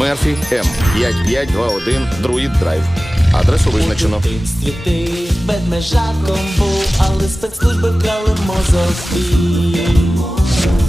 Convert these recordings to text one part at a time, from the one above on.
Мерфі М 5521 Друїд Драйв. Адресу визначено. У дитинстві ти ведмежаком був, але спецслужби вкрали мозок твій.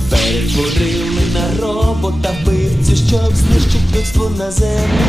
Перетворили на робота вбивцю, щоб знищити людство на землі.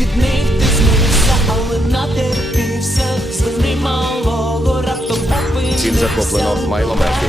Від них ти змився, але натерпівся. Звини малого раптом опинився. Ціль захоплено. Майло Мерфі.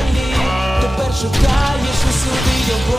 Тепер шукаєш усюди його.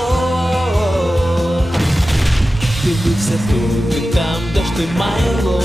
Дивився тут і там, де ж ти майло.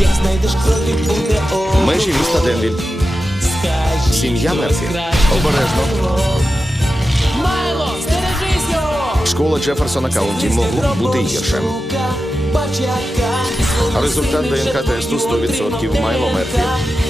Як знайдеш крові, буде о. Межі міста Денвіль. Сім'я Мерфі. Обережно. Майло. Майло, стережись його! Школа Джеферсона Каунті могло б бути гірше. Результат ДНК тесту 100% Майло Мерфі.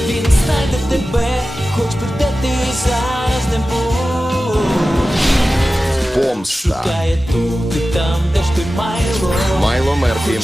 Він знайде тебе, хоч би де ти зараз не був. Помста. Шукає тут і там, де ж ти Майло. Майло Мерфі.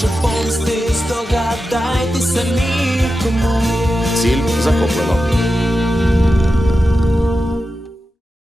Ціль захоплено.